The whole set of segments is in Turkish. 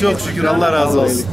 Çok şükür Allah razı olsun.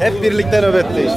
Hep birlikte nöbetteyiz.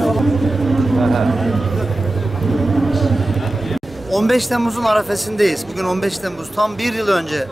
15 Temmuz'un arefesindeyiz. Bugün 15 Temmuz. Tam bir yıl önce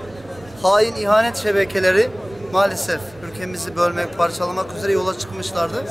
hain ihanet şebekeleri maalesef ülkemizi bölmek, parçalamak üzere yola çıkmışlardı.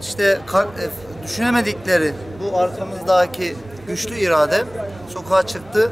İşte e, düşünemedikleri bu arkamızdaki güçlü irade sokağa çıktı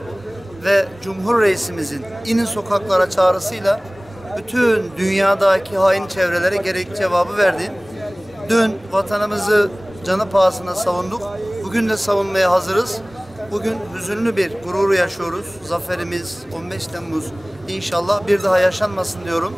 ve Cumhur Reisimizin inin sokaklara çağrısıyla bütün dünyadaki hain çevrelere gerekli cevabı verdi. Dün vatanımızı canı pahasına savunduk. Bugün de savunmaya hazırız. Bugün hüzünlü bir gururu yaşıyoruz. Zaferimiz 15 Temmuz inşallah bir daha yaşanmasın diyorum.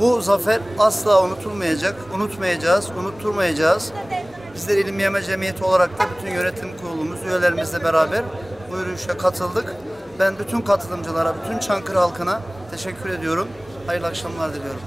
Bu zafer asla unutulmayacak. Unutmayacağız, unutturmayacağız. Bizler İlim Yeme Cemiyeti olarak da bütün yönetim kurulumuz, üyelerimizle beraber bu yürüyüşe katıldık. Ben bütün katılımcılara, bütün Çankırı halkına teşekkür ediyorum. Hayırlı akşamlar diliyorum.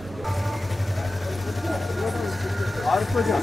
Arif Hocam.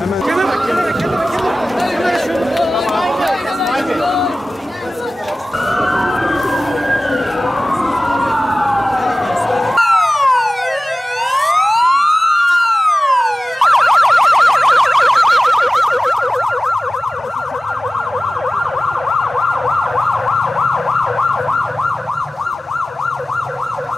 Hemen. Kenara, kenara, kenara, kenara. Hayır, hayır, hayır. Hayır, hayır, hayır.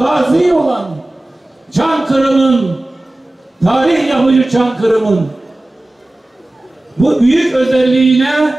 Gazi olan Çankırı'nın, tarih yapıcı Çankırı'nın bu büyük özelliğine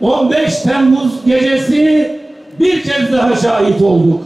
15 Temmuz gecesi bir kez daha şahit olduk.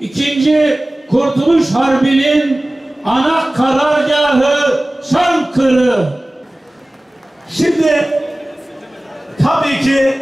İkinci Kurtuluş Harbi'nin ana karargahı Çankırı. Şimdi tabii ki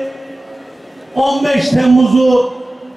15 Temmuz'u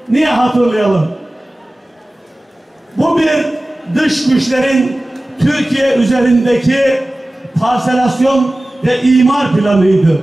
niye hatırlayalım? Bu bir dış güçlerin Türkiye üzerindeki parselasyon ve imar planıydı.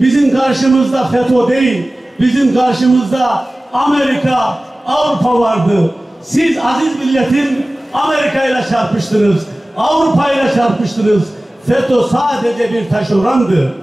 Bizim karşımızda FETÖ değil, bizim karşımızda Amerika, Avrupa vardı. Siz aziz milletin Amerika ile çarpıştınız, Avrupa ile çarpıştınız. FETÖ sadece bir taşerondu.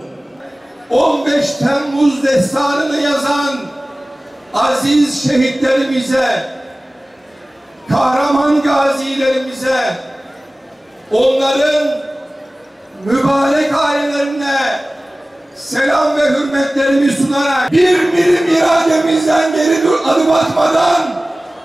15 Temmuz destanını yazan aziz şehitlerimize, kahraman gazilerimize, onların mübarek ailelerine selam ve hürmetlerimi sunarak bir milim irademizden geri dur adım atmadan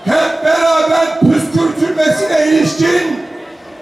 hep beraber püskürtülmesine ilişkin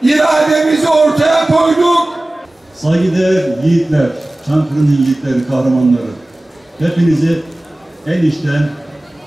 irademizi ortaya koyduk. Saygıdeğer yiğitler, Çankırı'nın yiğitleri, kahramanları. Hepinizi en içten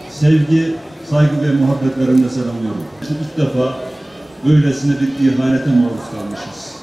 sevgi, saygı ve muhabbetlerimle selamlıyorum. İşte ilk defa böylesine bir ihanete maruz kalmışız.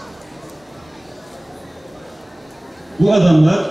Bu adamlar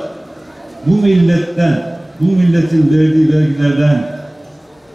bu milletten, bu milletin verdiği vergilerden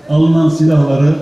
alınan silahları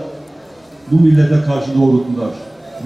bu millete karşı doğrulttular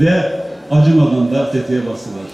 ve acımadan da tetiğe bastılar.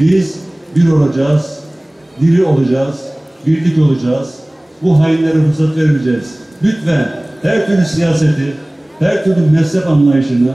Biz bir olacağız, diri olacağız, birlik olacağız. Bu hainlere fırsat vermeyeceğiz. Lütfen her türlü siyaseti, her türlü mezhep anlayışını,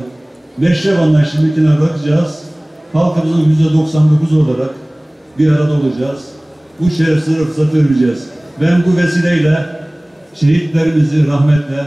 meşrep anlayışını kenara bırakacağız. Halkımızın yüzde 99 olarak bir arada olacağız. Bu şerefsizlere fırsat vermeyeceğiz. Ben bu vesileyle şehitlerimizi rahmetle,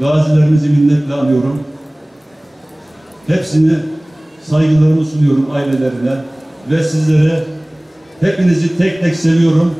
gazilerimizi minnetle anıyorum. Hepsini saygılarımı sunuyorum ailelerine ve sizlere hepinizi tek tek seviyorum.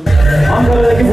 Ankara'daki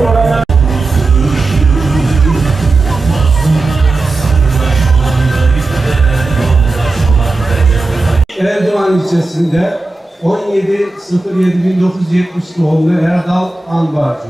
Erdoğan ilçesinde 17.07.1970 doğumlu Erdal Anbarcı.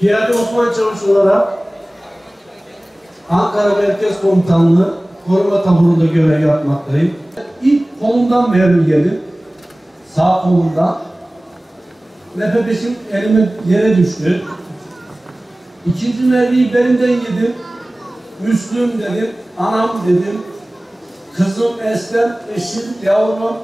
Piyade Osman Çavuş olarak Ankara Merkez Komutanlığı koruma taburunda görev yapmaktayım. İlk kolumdan yedim. Sağ kolumdan. Nefesim elime yere düştü. İkinci mermiyi belimden yedim. Müslüm dedim, anam dedim, kızım Eslem, eşim, yavrum,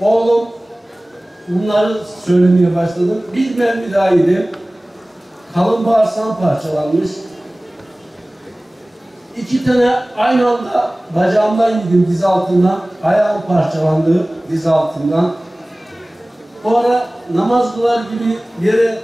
oğlum bunları söylemeye başladım. Bir mermi daha yedim. Kalın bağırsağım parçalanmış. İki tane aynı anda bacağımdan yedim diz altından. Ayağım parçalandı diz altından. O ara namaz kılar gibi yere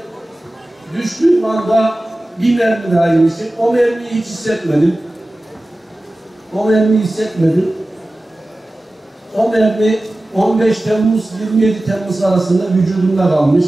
düştüğüm anda bir mermi daha yemiştim. O mermiyi hiç hissetmedim. O mermiyi hissetmedim. O mermi 15 Temmuz 27 Temmuz arasında vücudumda kalmış.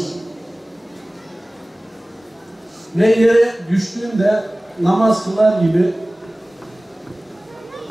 Ve yere düştüğümde namaz kılar gibi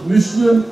Müslüm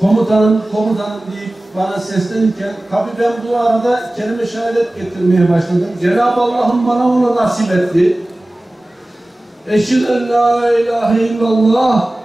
komutanım komutanım deyip bana seslenirken tabi ben bu arada kelime şehadet getirmeye başladım. Cenab-ı Allah'ım bana onu nasip etti. Eşhedü en la ilahe illallah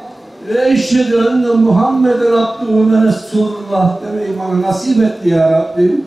ve eşhedü enne Muhammeden abduhu ve Resulullah demeyi bana nasip etti ya Rabbim.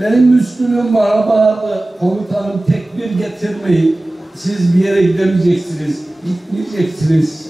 Benim Müslüm'üm bağırdı. Komutanım tekbir getirmeyin. Siz bir yere gidemeyeceksiniz. Gitmeyeceksiniz.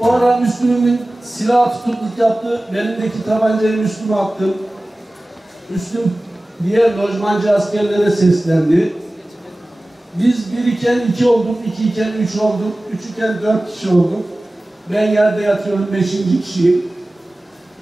O ara Müslüm'ün silah tutukluk yaptı. Benimdeki tabancayı Müslüm'e attım. Müslüm diğer lojmancı askerlere seslendi. Biz bir iken iki olduk, iki iken üç olduk, üç iken dört kişi olduk. Ben yerde yatıyorum beşinci kişiyim.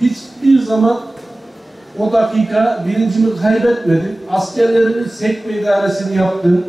Hiçbir zaman o dakika birincimi kaybetmedim. Askerlerimin sekme idaresini yaptım.